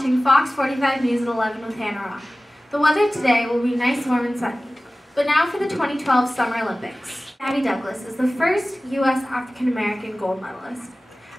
watching Fox 45 News at 11 with Hannah Rock. The weather today will be nice, warm, and sunny. But now for the 2012 Summer Olympics. Gabby Douglas is the first U.S. African American gold medalist.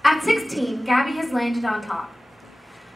At 16, Gabby has landed on top.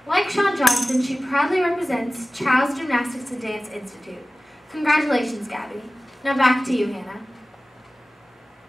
Like Shawn Johnson, she proudly represents Chow's Gymnastics and Dance Institute. Congratulations, Gabby. Now back to you, Hannah.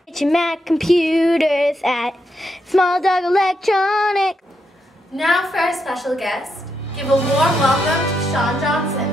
Get your Mac computers at Small Dog Electronics. Now for our special guest. Give a warm welcome to Shawn Johnson.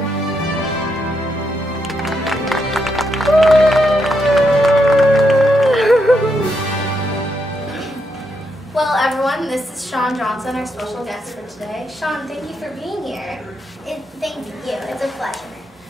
Well, everyone, this is Shawn Johnson, our special guest for today. Shawn, thank you for being here. It, thank you. It's a pleasure.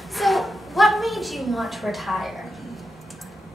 So, what made you want to retire?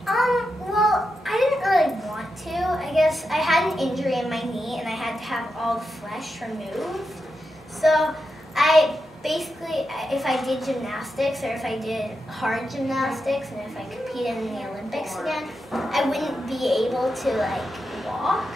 Um, well, I didn't really want to. I guess I had an injury in my knee and I had to have all the flesh removed. So I basically, if I did gymnastics or if I did hard gymnastics and if I competed in the Olympics again, I wouldn't be able to like walk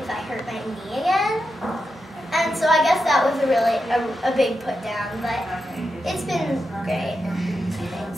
if I hurt my knee again. And so I guess that was a really a, a big put down, but it's been great.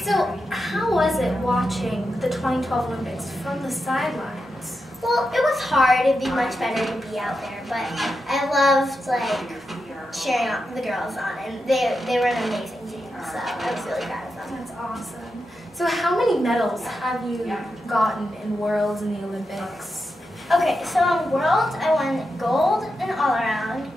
So, how was it watching the 2012 Olympics from the sidelines? Well, it was hard. It'd be much better to be out there, but I loved like cheering the girls on, and they they were an amazing team. So I was really proud of them. That's awesome. So, how many medals have you gotten in Worlds and the Olympics? Okay, so in Worlds, I won gold in all around,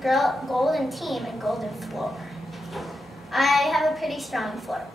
girl, gold in team, and gold in floor. I have a pretty strong floor.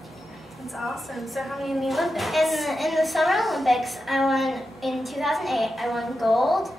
That's awesome. So, how many in the Olympics? In the, in the Summer Olympics, I won in 2008. I won gold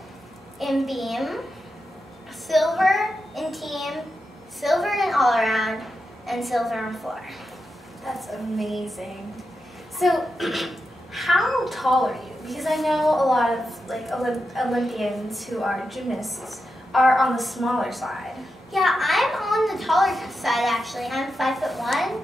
in beam, silver in team, silver in all around, and silver in floor. That's amazing. So, how tall are you? Because I know a lot of like Olymp- Olympians who are gymnasts are on the smaller side. Yeah, I'm on the taller side actually. I'm five foot one.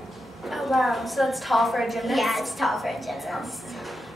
Oh wow! So that's tall for a gymnast. Yeah, it's tall for a gymnast.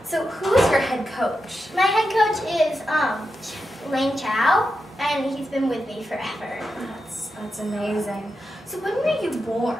So who is your head coach? My head coach is um, Liang Chow, and he's been with me forever. That's that's amazing. So when were you born?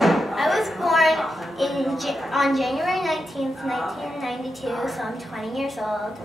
I was born in on January 19th, 1992, so I'm 20 years old.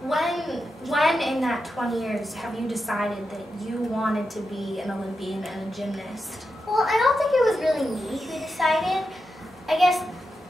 When when in that 20 years have you decided that you wanted to be an Olympian and a gymnast? Well, I don't think it was really me who decided. I guess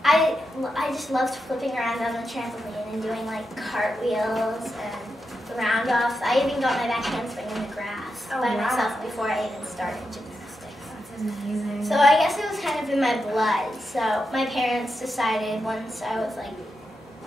I, I just loved flipping around on the trampoline and doing like cartwheels and round-offs. I even got my back handspring in Oh, by wow. myself before I even started gymnastics. That's amazing. So I guess it was kind of in my blood. So my parents decided once I was like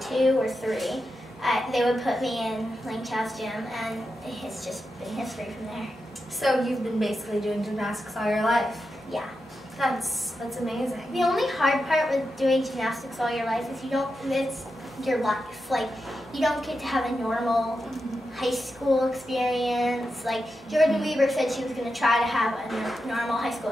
two or three, I, they would put me in Liang Chow's gym, and it's just been history from there. So you've been basically doing gymnastics all your life. Yeah. That's that's amazing. The only hard part with doing gymnastics all your life is you don't, it's your life. Like, you don't get to have a normal mm-hmm. High school experience. Like, Jordyn mm-hmm. Wieber said she was going to try to have a normal high school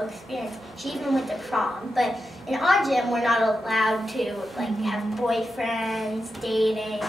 experience. She even went to prom. But in our gym, we're not allowed to, like, mm-hmm. have boyfriends, dating,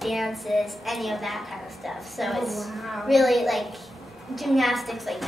dances, any of that kind of stuff. So oh, it's Oh, wow. really, like, gymnastics, like,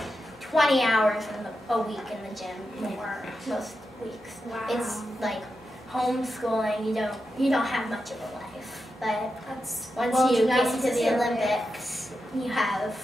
20 hours the, a week in the gym mm-hmm. more most weeks. Wow. It's like homeschooling. You don't you don't have much of a life, but That's once well, you get gymnastics to the your- Olympics, you have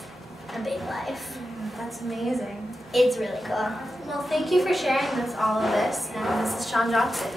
a big life. Mm, That's amazing. It's really cool. Well, thank you for sharing this, all of this. And this is Shawn Johnson.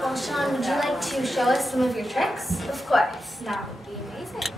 Well, Shawn, would you like to show us some of your tricks? Of course. That would be amazing.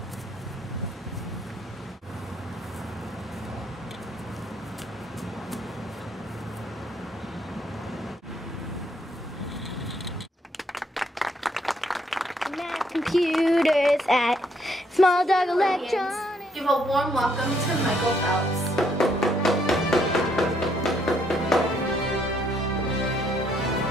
Mac computers at Small Dog Electronics. Give a warm welcome to Michael Phelps.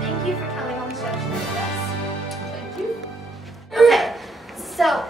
Thank you for coming on the show today with us. Thank you. Okay, so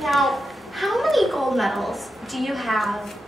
now, how many gold medals do you have,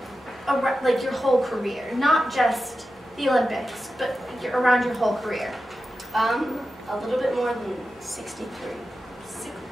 ar- like your whole career? Not just the Olympics, but your, around your whole career. Um, a little bit more than 63.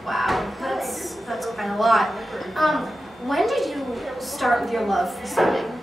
Wow, that's that's quite a lot. Um, when did you start with your love for swimming?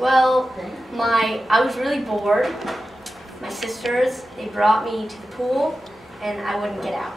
Well, my I was really bored. My sisters they brought me to the pool, and I wouldn't get out.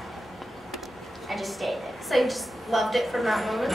I just stayed there. So you just loved it from that moment?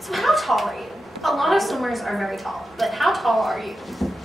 So how tall are you? A lot of swimmers are very tall, but how tall are you?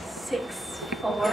Six four.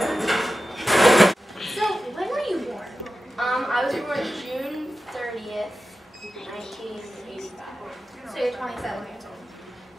So when were you born? Um, I was born in June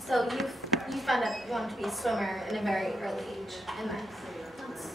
So you you found out you wanted to be a swimmer in a very early age, and that's that's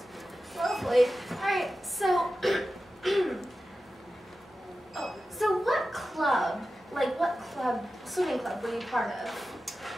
lovely. All right, so oh, so what club, like what club, swimming club, were you part of?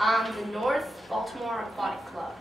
Um, the North Baltimore Aquatic Club.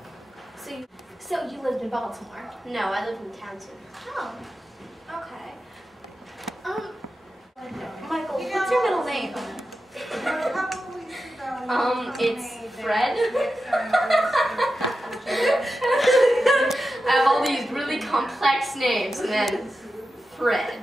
So you so you lived in Baltimore. No, I lived in Towson. Oh, okay. Um, Michael, what's your middle name? Um, it's I have all these really complex names, and then Fred.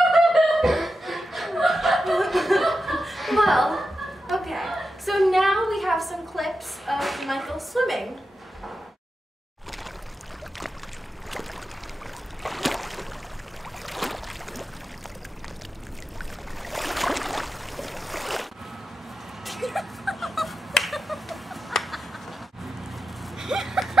Yeah.